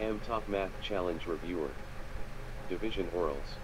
MTAP Math Challenge Reviewer. Division Orals.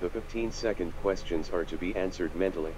The 15 second questions are to be answered mentally.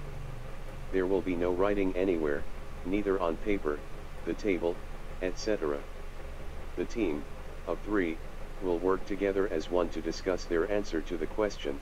There will be no writing anywhere, neither on paper, the table, etc. The team, of three, will work together as one to discuss their answer to the question.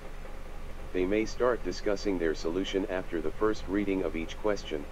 They may start discussing their solution after the first reading of each question.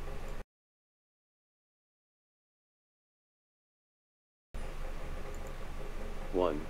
One,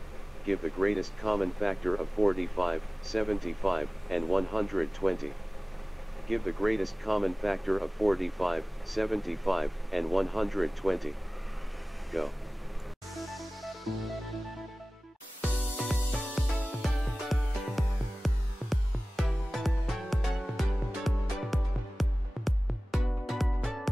give the greatest common factor of 45, 75, and 120. Give the greatest common factor of 45, 75, and 120. Go.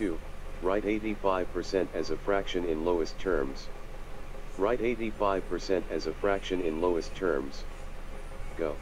Two, write 85% as a fraction in lowest terms. Write 85% as a fraction in lowest terms. Go.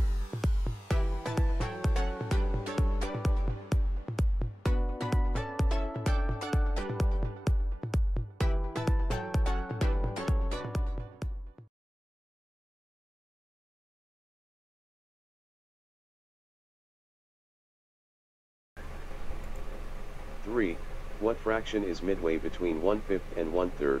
3. What fraction is midway between 1 fifth and 1 third?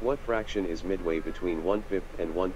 What fraction is midway between 1 fifth and 1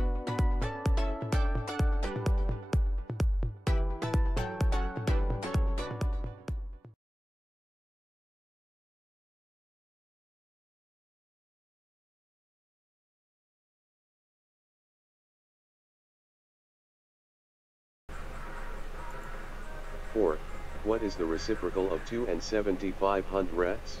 4. What is the reciprocal of 2 and 75 hundredths?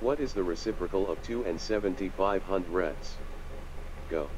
What is the reciprocal of 2 and 75 hundredths? Go.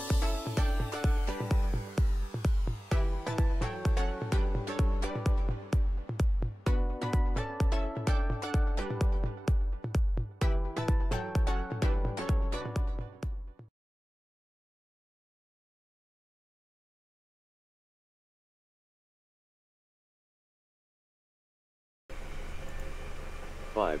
5.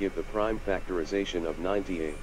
Give the prime factorization of 98.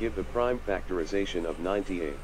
Give the prime factorization of 98.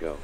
Go.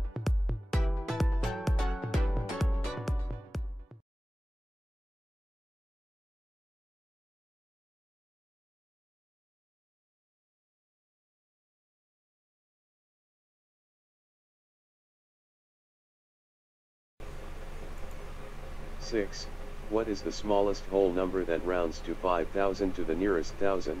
6. What is the smallest whole number that rounds to 5000 to the nearest thousand?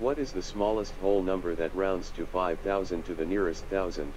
What is the smallest whole number that rounds to 5000 to the nearest thousand?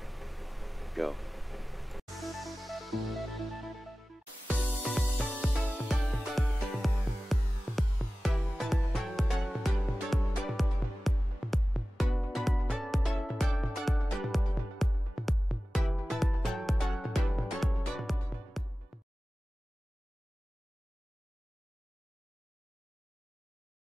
Go.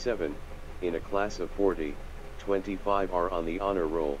7. In a class of 40, 25 are on the honor roll.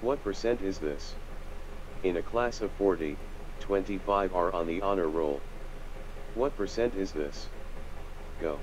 What percent is this? In a class of 40, 25 are on the honor roll. What percent is this? Go.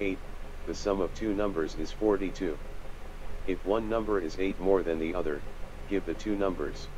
8, the sum of two numbers is 42. If one number is 8 more than the other, give the two numbers.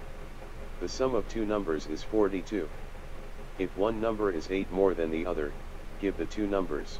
The sum of two numbers is 42. If one number is 8 more than the other, give the two numbers.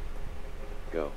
Go.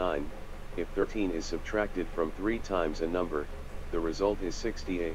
Nine, if 13 is subtracted from 3 times a number, the result is 68.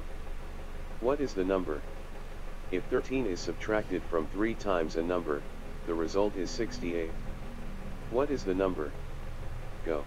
What is the number? If 13 is subtracted from 3 times a number, the result is 68. What is the number? Go.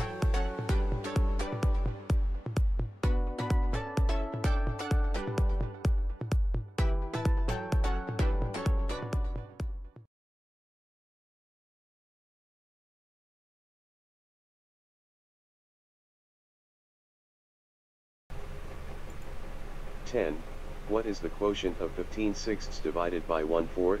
Ten. What is the quotient of 15 sixths divided by 1 fourth?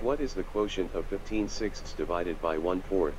What is the quotient of 15 sixths divided by 1 fourth?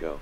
Go.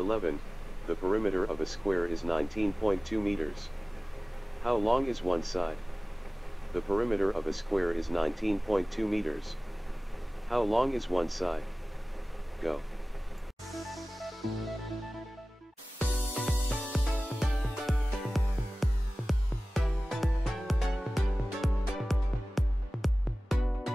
Eleven. The perimeter of a square is 19.2 meters. How long is one side? The perimeter of a square is 19.2 meters. How long is one side? Go.